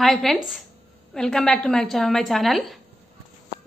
Hi friends welcome back to my my channel.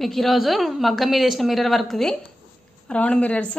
మీకు ఈరోజు మగ్గం మీద వేసిన మిర్రర్ వర్క్ది రౌండ్ మిర్రర్స్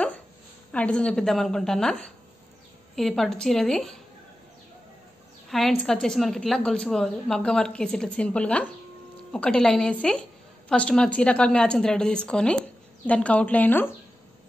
అడిజన్ చూపిద్దాం అనుకుంటున్నా. ఇది పట్టు చీరది. హ్యాండ్స్కి వచ్చేసి మనకి ఇట్లా గొలుసు మగ్గం వర్క్ వేసి ఇట్లా సింపుల్గా. ఒకటి లైన్ వేసి ఫస్ట్ మనకు చీర కలర్ వచ్చిన థ్రెడ్ తీసుకొని దానికి అవుట్ లైన్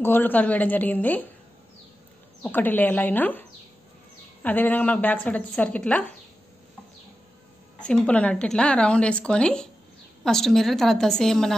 గోల్డ్ కలర్ వేయడం జరిగింది. ఒకటి లే లైన్. అదేవిధంగా మనకు బ్యాక్ సైడ్ వచ్చేసరికి ఇట్లా సింపుల్ అన్నట్టు ఇట్లా రౌండ్ వేసుకొని ఫస్ట్ మిర్రర్ తర్వాత సేమ్ మన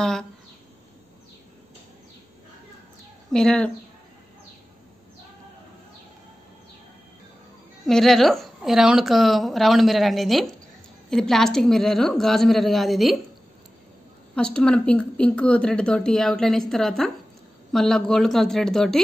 మిర్రర్ మిర్రరు ఈ రౌండ్ రౌండ్ మిర్రర్ అండి ఇది. ఇది ప్లాస్టిక్ మిర్రరు గాజు మిర్రర్ కాదు ఇది. ఫస్ట్ మనం పింక్ పింక్ థ్రెడ్ తోటి అవుట్లైన్ వేసిన తర్వాత మళ్ళీ గోల్డ్ కలర్ థ్రెడ్ తోటి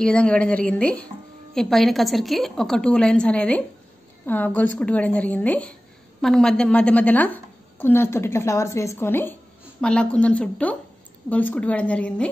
ఈ విధంగా వేయడం జరిగింది. ఈ పైన కచర్కి ఒక టూ లైన్స్ అనేది గొలుసుకుంటూ గొలుసు కుట్టు వేయడం జరిగింది. మనం మధ్య మధ్య మధ్యలో కుందన్స్ తోటి ఇట్లా ఫ్లవర్స్ వేసుకొని మళ్ళీ కుందన్ చుట్టూ గొలుసు కుట్టు వేయడం జరిగింది.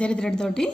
జరి థ్రెడ్ తోటి.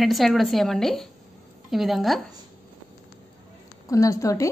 రెండు సైడ్ కూడా సేమ్ అండి. ఈ విధంగా కుందన్స్ తోటి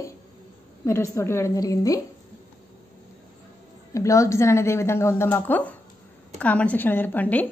మిర్రర్స్ తోటి వేయడం జరిగింది. బ్లౌజ్ డిజైన్ అనేది ఏ విధంగా ఉందో మాకు కామెంట్ సెక్షన్లో తెలపండి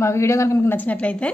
మా వీడియో కనుక మీకు నచ్చినట్లయితే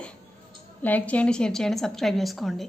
లైక్ చేయండి షేర్ చేయండి సబ్స్క్రైబ్ చేసుకోండి.